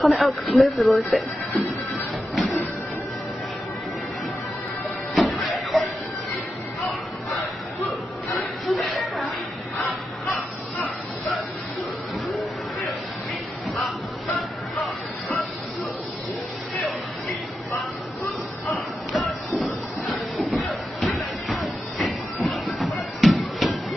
Connor Oak, move a little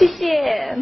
谢谢。